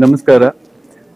ನಮಸ್ಕಾರ.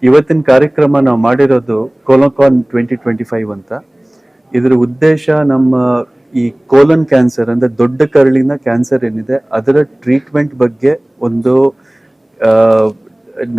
ಇವತ್ತಿನ ಕಾರ್ಯಕ್ರಮ ನಾವು ಮಾಡಿರೋದು ಕೋಲೋಕಾನ್ ಟ್ವೆಂಟಿ ಟ್ವೆಂಟಿ ಫೈವ್ ಅಂತ. ಇದರ ಉದ್ದೇಶ ನಮ್ಮ ಈ ಕೋಲನ್ ಕ್ಯಾನ್ಸರ್ ಅಂದ್ರೆ ದೊಡ್ಡ ಕರಳಿನ ಕ್ಯಾನ್ಸರ್ ಏನಿದೆ, ಅದರ ಟ್ರೀಟ್ಮೆಂಟ್ ಬಗ್ಗೆ ಒಂದು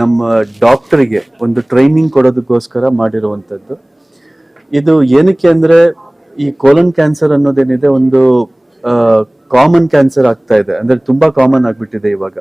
ನಮ್ಮ ಡಾಕ್ಟರ್ಗೆ ಒಂದು ಟ್ರೈನಿಂಗ್ ಕೊಡೋದಕ್ಕೋಸ್ಕರ ಮಾಡಿರುವಂಥದ್ದು. ಇದು ಏನಕ್ಕೆ ಅಂದ್ರೆ ಈ ಕೋಲನ್ ಕ್ಯಾನ್ಸರ್ ಅನ್ನೋದೇನಿದೆ, ಒಂದು ಕಾಮನ್ ಕ್ಯಾನ್ಸರ್ ಆಗ್ತಾ ಇದೆ. ಅಂದ್ರೆ ತುಂಬಾ ಕಾಮನ್ ಆಗ್ಬಿಟ್ಟಿದೆ ಇವಾಗ.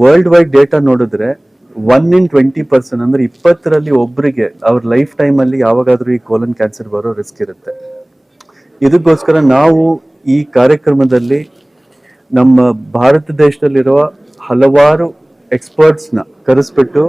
ವರ್ಲ್ಡ್ ವೈಡ್ ಡೇಟಾ ನೋಡಿದ್ರೆ ಒನ್ ಇನ್ ಟ್ವೆಂಟಿ ಪರ್ಸೆಂಟ್ ಅಂದ್ರೆ ಇಪ್ಪತ್ತರಲ್ಲಿ ಒಬ್ಬರಿಗೆ ಅವ್ರ ಲೈಫ್ ಟೈಮ್ ಅಲ್ಲಿ ಯಾವಾಗಾದ್ರೂ ಈ ಕೋಲನ್ ಕ್ಯಾನ್ಸರ್ ಬರೋ ರಿಸ್ಕ್ ಇರುತ್ತೆ. ಇದಕ್ಕೋಸ್ಕರ ನಾವು ಈ ಕಾರ್ಯಕ್ರಮದಲ್ಲಿ ನಮ್ಮ ಭಾರತ ದೇಶದಲ್ಲಿರುವ ಹಲವಾರು ಎಕ್ಸ್ಪರ್ಟ್ಸ್ನ ಕರೆಸ್ಬಿಟ್ಟು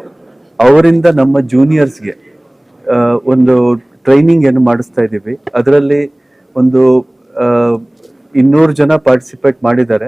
ಅವರಿಂದ ನಮ್ಮ ಜೂನಿಯರ್ಸ್ಗೆ ಒಂದು ಟ್ರೈನಿಂಗ್ ಏನು ಮಾಡಿಸ್ತಾ ಇದ್ದೀವಿ ಅದರಲ್ಲಿ ಒಂದು ಇನ್ನೂರು ಜನ ಪಾರ್ಟಿಸಿಪೇಟ್ ಮಾಡಿದ್ದಾರೆ.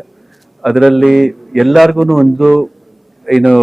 ಅದರಲ್ಲಿ ಎಲ್ಲಾರ್ಗು ಒಂದು, ಏನು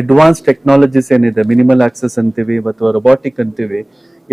ಅಡ್ವಾನ್ಸ್ ಟೆಕ್ನಾಲಜೀಸ್ ಏನಿದೆ ಮಿನಿಮಲ್ ಆಕ್ಸೆಸ್ ಅಂತೀವಿ ಅಥವಾ ರೊಬಾಟಿಕ್ ಅಂತೀವಿ,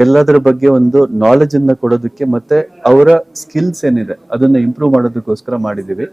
ಎಲ್ಲದರ ಬಗ್ಗೆ ಒಂದು ನಾಲೆಜ್ ಅನ್ನ ಕೊಡೋದಕ್ಕೆ ಮತ್ತೆ ಅವರ ಸ್ಕಿಲ್ಸ್ ಏನಿದೆ, ಅದನ್ನ ಇಂಪ್ರೂವ್ ಮಾಡೋದಕ್ಕೋಸ್ಕರ ಮಾಡಿದ್ದೀವಿ.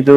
ಇದು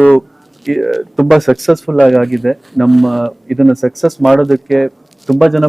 ತುಂಬಾ ಸಕ್ಸಸ್ಫುಲ್ ಆಗಿ ಆಗಿದೆ ನಮ್ಮ, ಇದನ್ನ ಸಕ್ಸಸ್ ಮಾಡೋದಕ್ಕೆ ತುಂಬಾ ಜನ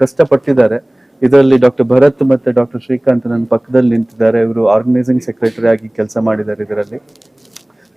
ಕಷ್ಟಪಟ್ಟಿದ್ದಾರೆ. ಇದರಲ್ಲಿ ಡಾಕ್ಟರ್ ಭರತ್ ಮತ್ತೆ ಡಾಕ್ಟರ್ ಶ್ರೀಕಾಂತ್ ನನ್ನ ಪಕ್ಕದಲ್ಲಿ ನಿಂತಿದ್ದಾರೆ. ಇವರು ಆರ್ಗನೈಸಿಂಗ್ ಸೆಕ್ರೆಟರಿ ಆಗಿ ಕೆಲಸ ಮಾಡಿದ್ದಾರೆ ಇದರಲ್ಲಿ.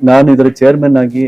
ನಾನು ಇದರ ಚೇರ್ಮನ್ ಆಗಿ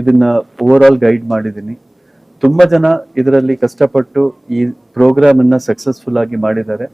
ಇದನ್ನ ಓವರ್ ಆಲ್ ಗೈಡ್ ಮಾಡಿದ್ದೀನಿ. ತುಂಬ ಜನ ಇದರಲ್ಲಿ ಕಷ್ಟಪಟ್ಟು ಈ ಪ್ರೋಗ್ರಾಮ್ ಅನ್ನ ಸಕ್ಸಸ್ಫುಲ್ ಆಗಿ ಮಾಡಿದ್ದಾರೆ.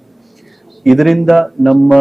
ಇದರಿಂದ ನಮ್ಮ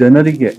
ಜನರಿಗೆ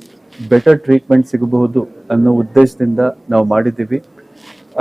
ಬೆಟರ್ ಟ್ರೀಟ್ಮೆಂಟ್ ಸಿಗಬಹುದು ಅನ್ನೋ ಉದ್ದೇಶದಿಂದ ನಾವು ಮಾಡಿದ್ದೀವಿ.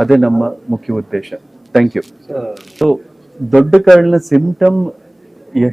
ಅದೇ ನಮ್ಮ ಮುಖ್ಯ ಉದ್ದೇಶ. ಥ್ಯಾಂಕ್ ಯು ಸೊ ದೊಡ್ಡ ಕರಳಿನ ಸಿಂಪ್ಟಮ್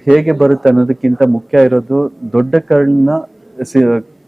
ಹೇಗೆ ಬರುತ್ತೆ ಅನ್ನೋದಕ್ಕಿಂತ ಮುಖ್ಯ ಇರೋದು ದೊಡ್ಡ ಕರಳಿನ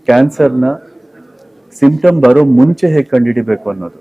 ಕ್ಯಾನ್ಸರ್ನ ಸಿಂಪ್ಟಮ್ ಬರೋ ಮುಂಚೆ ಹೇಗೆ ಕಂಡುಹಿಡಿಬೇಕು ಅನ್ನೋದು.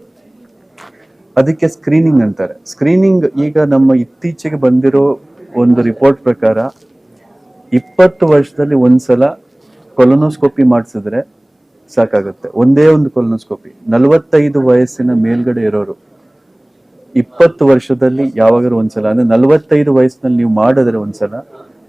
ಅದಕ್ಕೆ ಸ್ಕ್ರೀನಿಂಗ್ ಅಂತಾರೆ. ಸ್ಕ್ರೀನಿಂಗ್ ಈಗ ನಮ್ಮ ಇತ್ತೀಚೆಗೆ ಬಂದಿರೋ ಒಂದು ರಿಪೋರ್ಟ್ ಪ್ರಕಾರ ಇಪ್ಪತ್ತು ವರ್ಷದಲ್ಲಿ ಒಂದ್ಸಲ ಕೊಲೊನೋಸ್ಕೋಪಿ ಮಾಡಿಸಿದ್ರೆ ಸಾಕಾಗುತ್ತೆ. ಒಂದೇ ಒಂದು ಕೊಲೊನೋಸ್ಕೋಪಿ ನಲವತ್ತೈದು ವಯಸ್ಸಿನ ಮೇಲ್ಗಡೆ ಇರೋರು ಇಪ್ಪತ್ತು ವರ್ಷದಲ್ಲಿ ಯಾವಾಗಾದ್ರೂ ಒಂದ್ಸಲ. ಅಂದ್ರೆ ನಲವತ್ತೈದು ವಯಸ್ಸಿನಲ್ಲಿ ನೀವು ಮಾಡಿದ್ರೆ ಒಂದ್ಸಲ,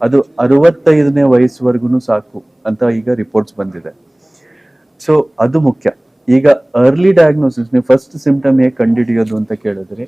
ಅದು ಅರವತ್ತೈದನೇ ವಯಸ್ಸುವರೆಗೂ ಸಾಕು ಅಂತ ಈಗ ರಿಪೋರ್ಟ್ಸ್ ಬಂದಿದೆ. ಸೊ ಅದು ಮುಖ್ಯ. ಈಗ ಅರ್ಲಿ ಡಯಾಗ್ನೋಸಿಸ್ ನೀವು ಫಸ್ಟ್ ಸಿಂಪ್ಟಮ್ ಹೇಗೆ ಕಂಡುಹಿಡಿಯೋದು ಅಂತ ಕೇಳಿದ್ರೆ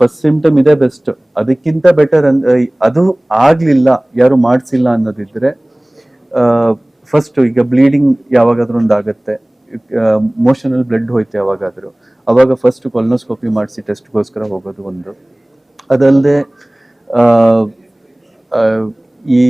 ಫಸ್ಟ್ ಸಿಂಪ್ಟಮ್ ಇದೆ ಬೆಸ್ಟ್ ಅದಕ್ಕಿಂತ ಬೆಟರ್ ಅದು ಆಗ್ಲಿಲ್ಲ, ಯಾರು ಮಾಡಿಸಿಲ್ಲ ಅನ್ನೋದಿದ್ರೆ ಫಸ್ಟ್ ಈಗ ಬ್ಲೀಡಿಂಗ್ ಯಾವಾಗಾದ್ರೂ ಒಂದು ಆಗುತ್ತೆ ಮೋಷನಲ್ ಬ್ಲಡ್ ಹೋಯ್ತು ಯಾವಾಗಾದ್ರೂ. ಅವಾಗ ಫಸ್ಟ್ ಕೊಲ್ನೋಸ್ಕೋಪಿ ಮಾಡಿಸಿ ಟೆಸ್ಟ್ಗೋಸ್ಕರ ಹೋಗೋದು ಒಂದು. ಅದಲ್ಲದೆ ಈ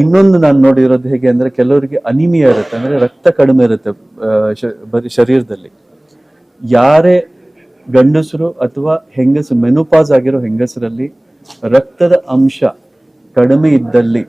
ಇನ್ನೊಂದು ನಾನು ನೋಡಿರೋದು ಹೇಗೆ ಅಂದ್ರೆ ಕೆಲವರಿಗೆ ಅನಿಮಿಯಾ ಇರುತ್ತೆ, ಅಂದ್ರೆ ರಕ್ತ ಕಡಿಮೆ ಇರುತ್ತೆ ಬರೀ ಶರೀರದಲ್ಲಿ. ಯಾರೇ ಗಂಡಸರು ಅಥವಾ ಹೆಂಗಸು, ಮೆನುಪಾಸ್ ಆಗಿರೋ ಹೆಂಗಸರಲ್ಲಿ ರಕ್ತದ ಅಂಶ ಕಡಿಮೆ ಇದ್ದಲ್ಲಿ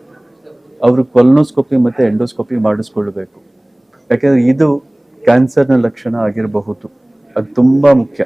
ಅವರು ಕೊಲ್ನೋಸ್ಕೋಪಿ ಮತ್ತೆ ಎಂಡೋಸ್ಕೋಪಿ ಮಾಡಿಸ್ಕೊಳ್ಬೇಕು. ಯಾಕಂದ್ರೆ ಇದು ಕ್ಯಾನ್ಸರ್ನ ಲಕ್ಷಣ ಆಗಿರಬಹುದು. ಅದು ತುಂಬಾ ಮುಖ್ಯ.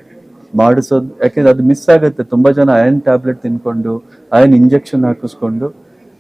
ಮಾಡಿಸೋದು, ಯಾಕೆಂದ್ರೆ ಅದು ಮಿಸ್ ಆಗುತ್ತೆ. ತುಂಬಾ ಜನ ಅಯನ್ ಟ್ಯಾಬ್ಲೆಟ್ ತಿನ್ಕೊಂಡು, ಅಯನ್ ಇಂಜೆಕ್ಷನ್ ಹಾಕಿಸ್ಕೊಂಡು,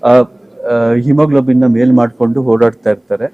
ಆ ಹಿಮೋಗ್ಲೋಬಿನ್ನ ಮೇಲ್ ಮಾಡ್ಕೊಂಡು ಓಡಾಡ್ತಾ ಇರ್ತಾರೆ.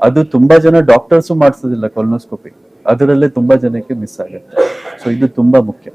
ಅದು ತುಂಬಾ ಜನ ಡಾಕ್ಟರ್ಸು ಮಾಡಿಸೋದಿಲ್ಲ ಕೊಲ್ನೋಸ್ಕೋಪಿ. ಅದರಲ್ಲೇ ತುಂಬಾ ಜನಕ್ಕೆ ಮಿಸ್ ಆಗುತ್ತೆ. ಸೊ ಇದು ತುಂಬಾ ಮುಖ್ಯ.